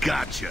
Gotcha.